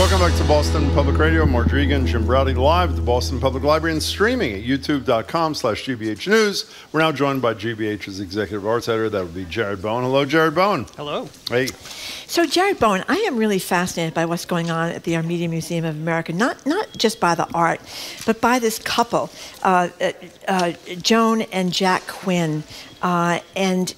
Welcome back to Boston Public Radio. Margery Eagan, Jim Braude, live at the Boston Public Library and streaming at youtube.com slash GBH News. We're now joined by GBH's executive arts editor. That would be Jared Bowen. Hello, Jared Bowen. Hello. Hey. So, Jared Bowen, I am really fascinated by what's going on at the Armenian Museum of America, not, not just by the art, but by this couple, uh, uh, uh, Joan and Jack Quinn. Uh, and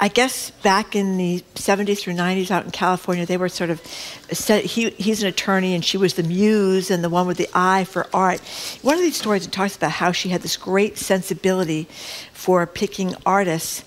I guess back in the 70s through 90s out in California, they were sort of, he, he's an attorney and she was the muse and the one with the eye for art. One of these stories it talks about how she had this great sensibility for picking artists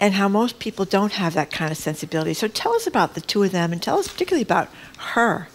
and how most people don't have that kind of sensibility. So tell us about the two of them and tell us particularly about her.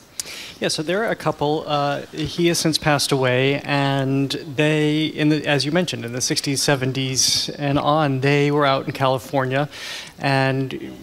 Yeah, so there are a couple. Uh, he has since passed away, and they, in the, as you mentioned, in the 60s, 70s, and on, they were out in California, and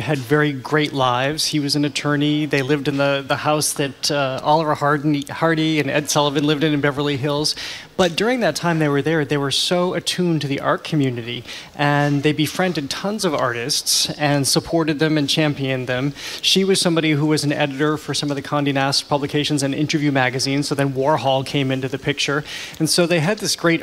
had very great lives. He was an attorney. They lived in the, the house that uh, Oliver Hardy, and Ed Sullivan lived in in Beverly Hills. But during that time they were there, they were so attuned to the art community and they befriended tons of artists and supported them and championed them. She was somebody who was an editor for some of the Condé Nast publications and interview magazines, so then Warhol came into the picture. And so they had this great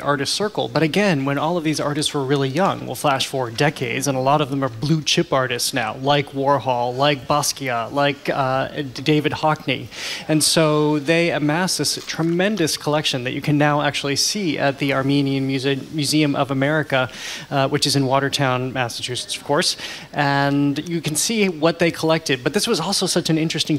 artist circle. But again, when all of these artists were really young, we'll flash forward decades, and a lot of them are blue chip artists now, like Warhol, like Basquiat, like uh, David Hockney. And so they amassed this tremendous collection that you can now actually see at the Armenian Muse Museum of America, uh, which is in Watertown, Massachusetts, of course. And you can see what they collected. But this was also such an interesting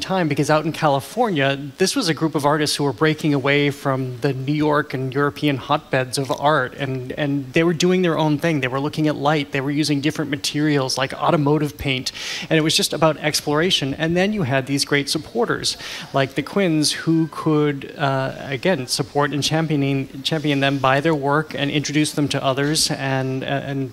time because out in California, this was a group of artists who were breaking away from the New York and European hotbeds of art. And, and they were doing their own thing. They were looking at light, they were using different materials like automotive paint. And it was just about exploration. And then you had these great supporters like the Quinns who could, uh, again, support and championing champion them by their work and introduce them to others and and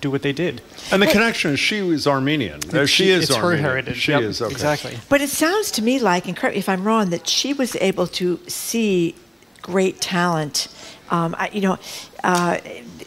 do what they did. And the connection is she was Armenian. She, she is it's Armenian. her heritage. She yep, is okay. exactly. But it sounds to me like, and correct me if I'm wrong, that she was able to see great talent. Um, I, you know, uh,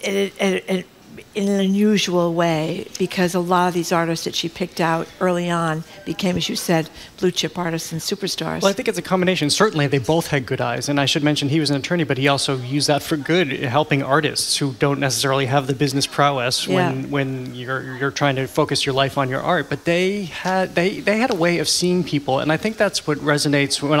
it, it, it, in an unusual way because a lot of these artists that she picked out early on became, as you said, blue chip artists and superstars. Well, I think it's a combination. Certainly, they both had good eyes. And I should mention he was an attorney, but he also used that for good, helping artists who don't necessarily have the business prowess Yeah. when, when you're, you're trying to focus your life on your art. But they had, they, they had a way of seeing people. And I think that's what resonates when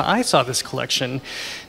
I saw this collection.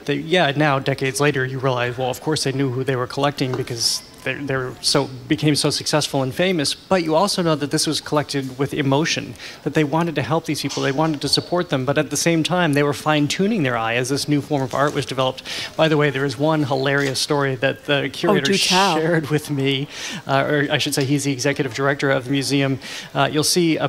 That, yeah, now, decades later, you realize, well, of course they knew who they were collecting because they they so became so successful and famous. But you also know that this was collected with emotion, that they wanted to help these people, they wanted to support them, but at the same time they were fine tuning their eye as this new form of art was developed. By the way, there is one hilarious story that the curator tell. shared with me, uh, or I should say, he's the executive director of the museum. Uh, you'll see a,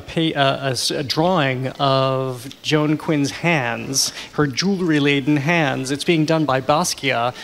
pa- uh, a a drawing of Joan Quinn's hands, her jewelry-laden hands. It's being done by Basquiat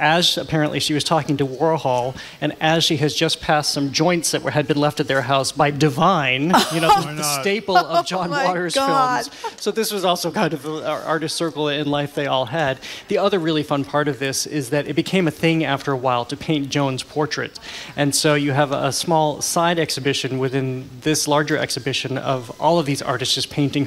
as apparently she was talking to Warhol, and as she has just passed some joints that were, had been left at their house by Divine, you know, the, the staple of John Oh Waters God. films. So this was also kind of the artist circle in life they all had. The other really fun part of this is that it became a thing after a while to paint Joan's portrait, and so you have a small side exhibition within this larger exhibition of all of these artists just painting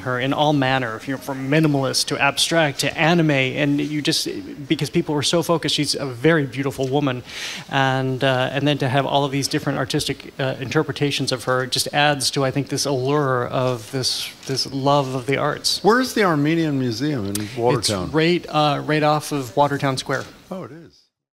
her in all manner, you know, from minimalist to abstract to anime, and you just because people were so focused, she's a very beautiful woman, and uh, and then to have all of these different artistic uh, interpretations of her just adds to I think this allure of this this love of the arts. Where's the Armenian Museum in Watertown? It's right uh, right off of Watertown Square. oh, it is.